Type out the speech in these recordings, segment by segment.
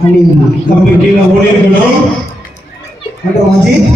நம்ம கீழே ஓடி இருக்கணும் மற்றும் அஜித்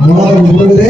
மூணாவது போகுது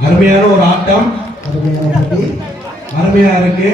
அருமையான ஒரு ஆட்டம். அருமையான அருமையா இருக்கு.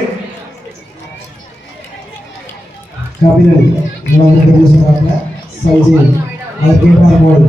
கபிலன் மூணாவது பதிவு சொல்றாங்க அதற்கேற்றார் போல்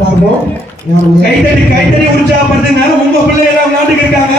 பார்ப்போம் கைத்தறி கைத்தறி கைத்தடி கைத்தடி உங்க பிள்ளை எல்லாம் விளையாண்டுக்கு இருக்காங்க.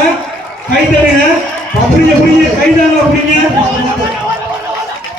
கைத்தறிங்க புரிஞ்ச புரிஞ்ச கைதாங்க புரிஞ்ச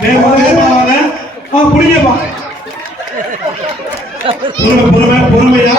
வேகமா ஆ புரிஞ்சப்பா பொறுமை பொறுமை பொறுமையா?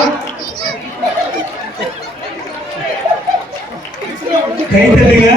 கைத்தட்டுங்க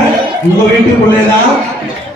உங்க வீட்டுக்குள்ளேதான்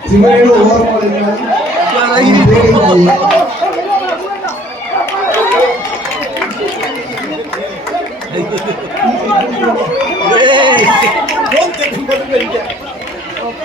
சிவனேடு ஓரமாக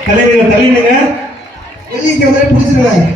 தலைவங்க தள்ளிடுங்க. வெளியே வந்து பிடிச்சிருக்காங்க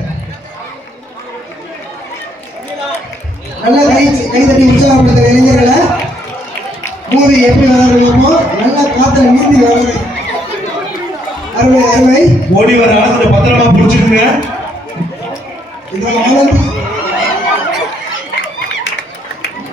நல்லா கை கை தட்டி உற்சாகப்படுத்துற இளைஞர்களை. மூவி எப்படி விளாடுறோமோ நல்லா காத்துல நீந்தி விளாடுறது அருமை அருமை. ஓடி வர ஆளை கொஞ்சம் பத்திரமா பிடிச்சிருங்க. இதில் ஆனந்த்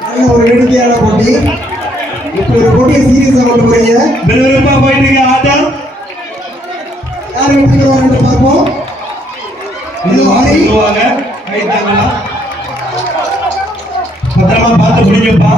நல்ல ஒரு வேடிக்கையான போட்டி. இப்படி ஒரு போட்டியை சீரியஸாக கொண்டு போறீங்க. விறுவிறுப்பா போயிட்டு ஆட்டம் யார் வெற்றி என்று பார்ப்போம். சொல்லுவாங்க கை தாங்கலாம் பத்திரமா பார்த்து முடிஞ்சப்பா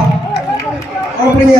அப்படிங்க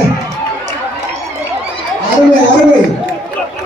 அருமை அருமை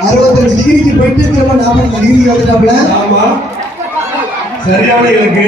அறுபத்தஞ்சு டிகிரிக்கு போயிட்டு திரும்ப நாற்பத்தஞ்சு டிகிரிக்கு வந்துட்டாப்ல ஆமா. சரியான இலக்கு.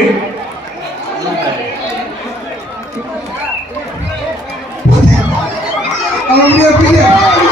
அவன் அப்படியே அப்படியே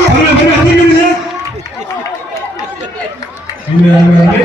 அருமை, அருமை, அருமைங்க. அருமை, அருமை, அருமை.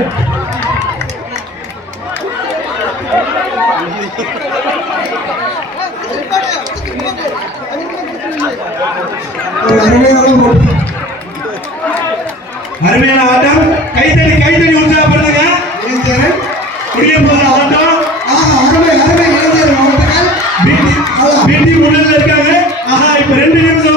ஒரு அருமையான போட்டி அருமையான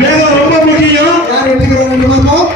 வேகம் ரொம்ப முக்கியம். யார் பெறுவார் என்று பார்ப்போம்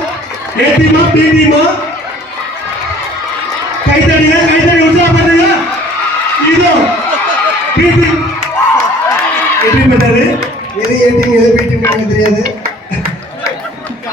ஏ டீமா பி டீமா கைத்தடிங்க கைத்தடி உற்சாகப்படுத்துங்க. இதோ பி டீம் எப்படி பெற்றது எது ஏ டீம் எது பி டீம் எனக்கு தெரியாது.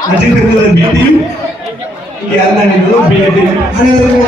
அஜித் இருந்தது பி டீம் இங்க யாருன்னா பி டீம் அனைவருக்கும்